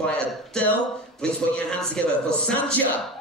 by Adele. Please put your hands together for Sanjna.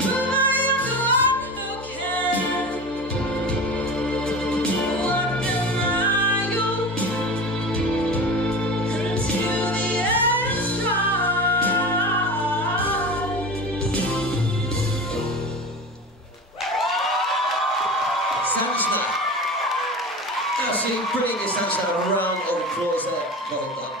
absolutely brilliant. It sounds a round of applause there. Well done.